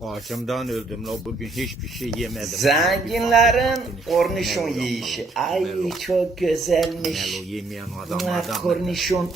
Acımdan öldüm la bugün hiçbir şey yemedim. Zenginlerin kornişon yiyişi. Ay Melo. çok güzelmiş. Melo yemeyen adam Bunlar adam. kornişon.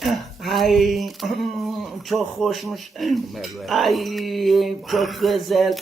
Ay çok hoşmuş. Melo. Ay çok güzel.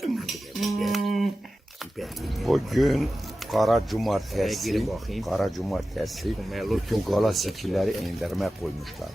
Hmm. Bugün Kara Cumartesi. Kara Cumartesi bütün gala sikileri indirme koymuşlar.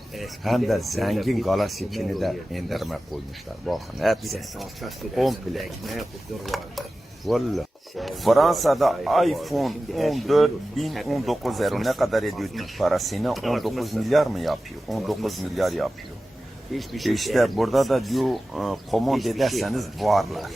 Hem de zengin bir gala Melo sikini de yerdi. indirme koymuşlar. Bakın hepsi. Komple. Valla. Fransa'da iPhone vardı. Şimdi her şeyi 14 yiyorsun. bin Hepimiz 19 euro ne kadar ediyor. Türk parasına? 19 milyar mı yapıyor? 19 milyar yapıyor. Şey İşte burada da diyor e, komand Hiçbir şey ederseniz varlar.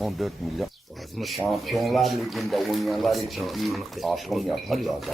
14 milyar. Şampiyonlar Ligi'nde oynayanlar için bir atom yapacağız.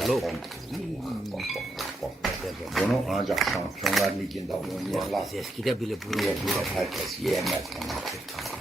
Bunu ancak Şampiyonlar Ligi'nde oynayanlar eskide bile bunu yiyebilir. Herkes yiyemez bunu.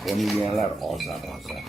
Bunu yiyenler azar azar.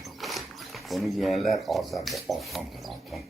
Bunu yiyenler azardır. Atomdur atom.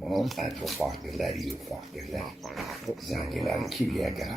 Bunu en çok fakirler yiyor fakirler. Zenginler kiviye girer.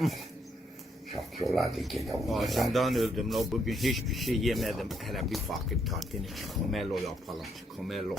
Şampiyonlar Ligi'nde oynayanlar. Acımdan öldüm la bugün hiçbir şey yemedim. Hele bir fakir tartini çikomelo yapalım çikomelo.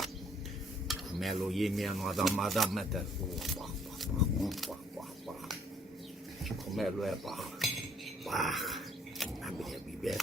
Çikomelo yemeyen adam adam eder. Oh, bak bak bak bak bak bak bak. Çikomeloya bak. Bak. De biber.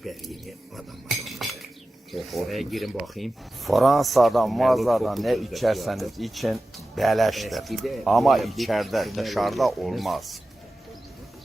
Biber yemeyen adam adam eder. Oraya girin bakayım. Fransa'da mağazada ne içerseniz için beleştir. Ama içeride dışarıda olmaz.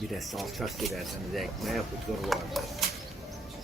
Bir de salça sürerseniz ekmeğe huzur vardır.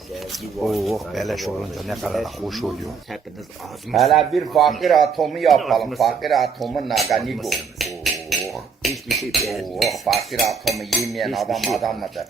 Sevgi vardır. Oh, beleş olunca ne kadar da hoş oluyor. Hepiniz az Hele bir fakir atomu yapalım. Fakir atomu naganigo. Oh, Hiçbir şey beğenmiyor. oh, fakir atomu yemeyen Hiçbir adam şey adam mıdır?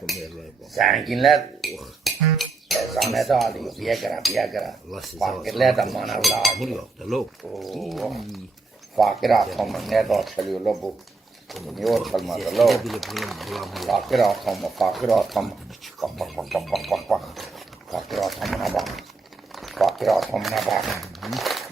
Zenginler eczanede alıyor. Viagra, Viagra. Fakirler de manavla alıyor. Oh, fakir atomu nerede açılıyor bu? Niye açılmadı la? Fakir atomu, fakir atomu. Bak bak bak bak bak bak bak. Fakir atomuna bak. Fakir atomuna bak.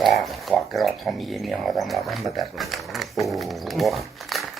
Bak fakir atomu yemeyen adamlardan mıdır? Oh,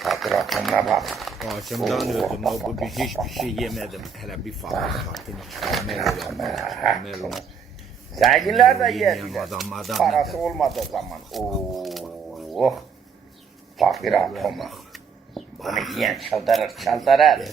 fakir atomuna bak. Acımdan öldüm la bugün hiçbir şey yemedim. Hele bir fakir yapalım. Çikomelo. Zenginler de adam Parası olmadığı zaman. Oh, fakir atomu. Bunu yiyen çıldırır çıldırır.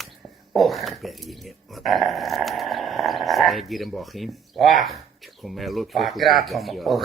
Oh, adam. Şuraya girin bakayım. bak. Çikomelo çok atomu. fiyatı. Oh.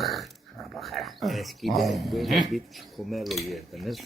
Şuna bak hele. Eskiden böyle bir çikomelo yerdiniz.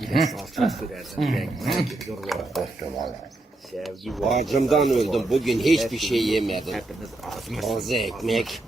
Bir de salça vallahi. Sevgi vardı. Acımdan öldüm. Bugün hiçbir şey yemedim. Taze ekmek,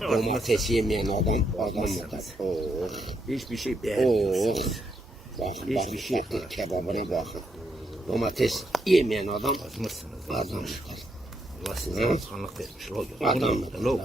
domates yemeyen adam adam mıdır? Oh, Hiçbir şey oh. Bakın Hiçbir şey bakın kebabına bakın. Domates yemeyen adam Az mısınız? adam? Allah size alışkanlık vermiş. Lo. Adam Lo.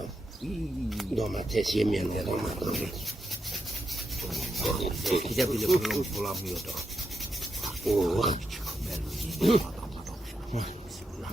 Domates yemeyen adam adam. Eskide bile bunu bulamıyorduk. Oh. Adam adam. Bismillah.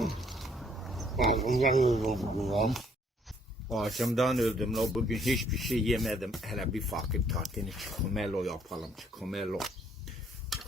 Ağzımdan öldüm la bugün hiçbir şey yemedim. Hele bir fakir tartini çikomelo yapalım çikomelo.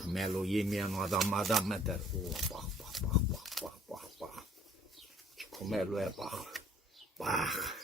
Çikomelo yemeyen adam adam eder. Oh, bak bak bak bak bak bak bak. Çikomeloya bak. Bak.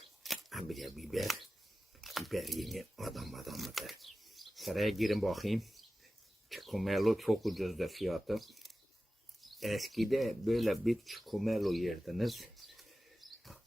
Ha bir de biber. Biber yemeyen adam adam eder. Sıraya girin bakayım. Çikomelo çok ucuzda fiyatı. Eskide böyle bir çikomelo yerdiniz.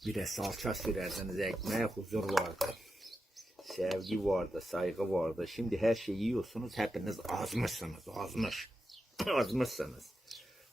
Bir de salça sürerseniz ekmeğe huzur vardı. Sevgi vardı, saygı vardı. Şimdi her şeyi yiyorsunuz, hepiniz azmışsınız, azmış. azmışsınız,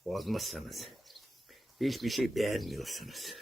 azmışsınız. Hiçbir şey beğenmiyorsunuz.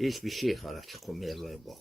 Hiçbir şey hala çikomeloya bak.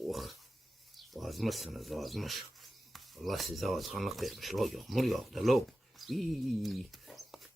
Oh, azmışsınız, azmış. Allah size azganlık vermiş. Lo yağmur yağdı, lo.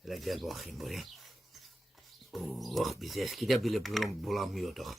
Hele gel bakayım buraya. Oh biz eskide bile bulamıyorduk.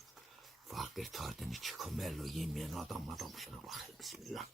Fakir tardını çikomello yemeyen adam adam şuna bak hele, bismillah.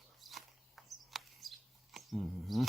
Hı hı.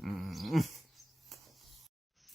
Hı.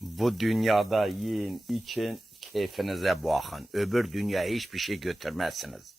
Bu dünyada yiyin, için, keyfinize bakın. Öbür dünyaya hiçbir şey götürmezsiniz.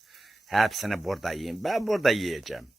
Hepsini burada yiyin. Ben burada yiyeceğim.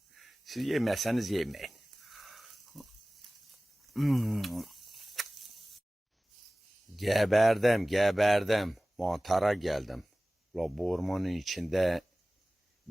Siz yemezseniz yemeyin. Hmm. Geberdim, geberdim. Mantara geldim. La bu ormanın içinde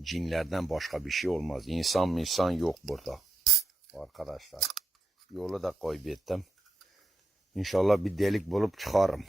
cinlerden başka bir şey olmaz. İnsan insan yok burada. Arkadaşlar. Yolu da kaybettim. İnşallah bir delik bulup çıkarım.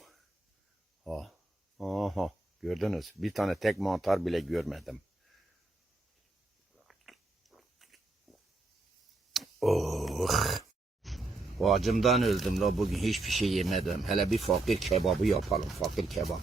Ha. Aha. Gördünüz. Bir tane tek mantar bile görmedim. Oh. Acımdan öldüm la bugün hiçbir şey yemedim. Hele bir fakir kebabı yapalım fakir kebabı.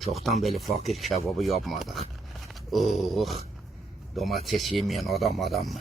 Çoktan beri fakir kebabı yapmadık. Oh. Domates yemeyen adam adam mı?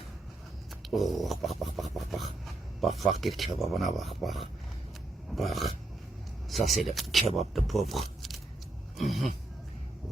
Oh bak bak bak bak bak. Bak fakir kebabına bak bak. Bak. Sasıyla kebaptı povuk.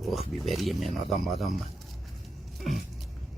Oh biber yemeyen adam adam mı?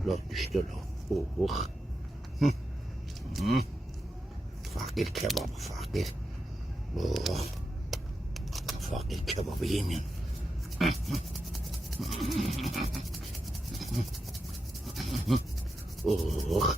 Lot düştü lo. Oh. Fakir kebabı fakir. Oh. Fakir kebabı yemeyin. Oh.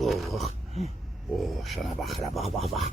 Oh. Oh şuna bak hele bak bak bak.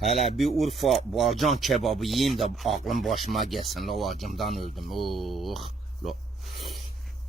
Hele bir Urfa Balcan kebabı yiyeyim de aklım başıma gelsin. La acımdan öldüm. Oh.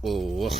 Oh.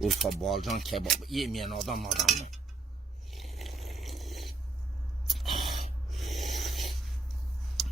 Urfa Balcan kebabı yemeyen adam adam mı?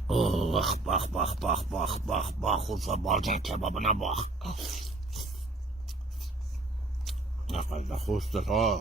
Oh bak bak bak bak bak bak Urfa Balcan kebabına bak. Ne kadar hoştur ha.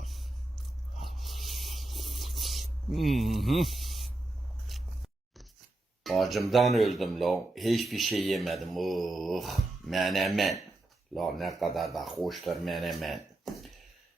Acımdan öldüm la. Hiçbir şey yemedim. Oh. Menemen. La ne kadar da hoştur menemen.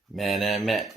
Menemen.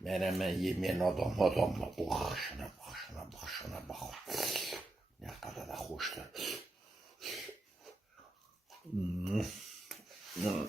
Menemen yemeyen adam adam mı? Oh şuna bak şuna bak şuna bak. Ne kadar da hoştur. Hmm. Hmm.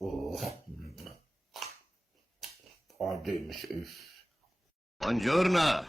Oh. Acıymış üf. Buongiorno.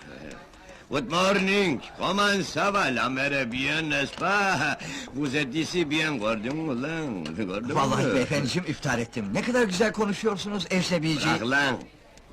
Good morning. Comment ça va? La mer est bien, n'est-ce pas? Vous êtes ici bien, gördün mü lan? Gördün mü? Vallahi beyefendiciğim iftar ettim. Ne kadar güzel konuşuyorsunuz evsebici. Bırak lan.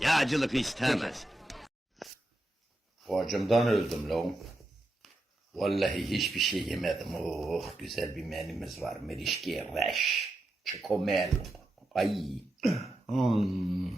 Yağcılık istemez. Acımdan öldüm lan. Vallahi hiçbir şey yemedim. Oh güzel bir menümüz var. Merişki reş. Çikomel. Ay. Hmm.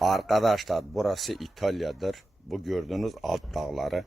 Arkadaşlar burası İtalya'dır. Bu gördüğünüz alt dağları.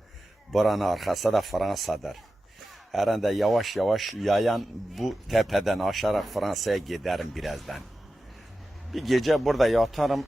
Buranın arkası da Fransa'dır. Herhalde yavaş yavaş yayan bu tepeden aşarak Fransa'ya giderim birazdan. Bir gece burada yatarım.